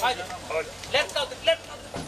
Haydi. Left kaldık, left kaldık.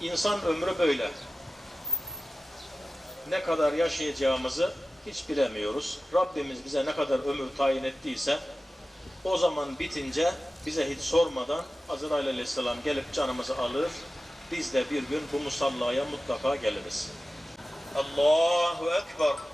İnsan ömrü böyle. Ne kadar yaşayacağımızı hiç bilemiyoruz. Rabbimiz bize ne kadar ömür tayin ettiyse o zaman bitince bize hiç sormadan Azrail aleyhisselam gelip canımızı alır. Biz de bir gün bu musallaya mutlaka geliriz. Allahu Ekber.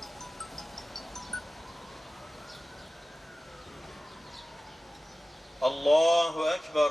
Allahu Ekber.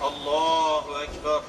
Allahu Ekber.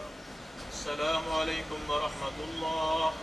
Esselamu Aleyküm ve Rahmetullah.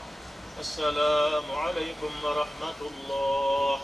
Esselamu Aleyküm ve Rahmetullah.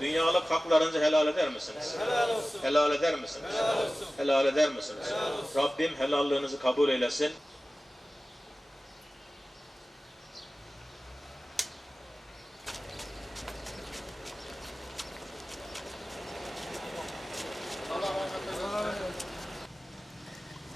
Dünyalık haklarınızı helal eder misiniz? Helal olsun. Helal eder misiniz? Helal olsun. Helal eder misiniz? Helal olsun. Rabbim helallığınızı kabul eylesin.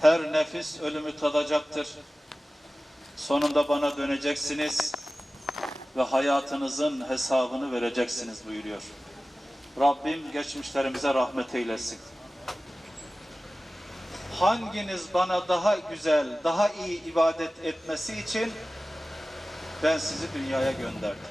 Her nefis ölümü tadacaktır. Sonunda bana döneceksiniz ve hayatınızın hesabını vereceksiniz buyuruyor. Rabbim geçmişlerimize rahmet eylesin. Hanginiz bana daha güzel, daha iyi ibadet etmesi için ben sizi dünyaya gönderdim.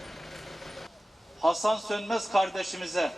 Hasan Sönmez kardeşimize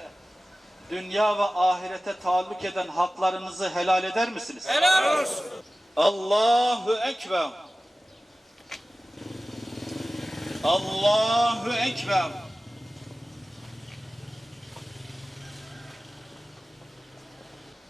dünya ve ahirete taalluk eden haklarınızı helal eder misiniz? Helal olsun. Allahu Ekber. Allahu Ekber.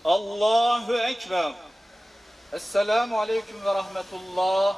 Allahu Ekber. Esselamu Aleyküm ve Rahmetullah.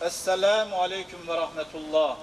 Esselamu Aleyküm ve Rahmetullah.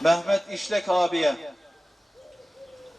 Mehmet İşlek abiye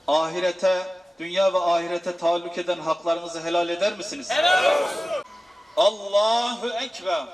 ahirete, dünya ve ahirete taalluk eden haklarınızı helal eder misiniz? Helal olsun. Allahu Ekber.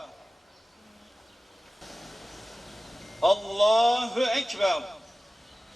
Allahu Ekber.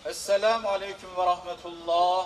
Esselamu Aleyküm ve Rahmetullah.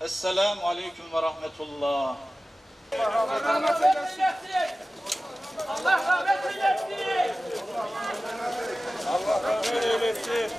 Esselamu Aleyküm ve Rahmetullah. Allah rahmet eylesin. Allah rahmet eylesin. Allah rahmet eylesin.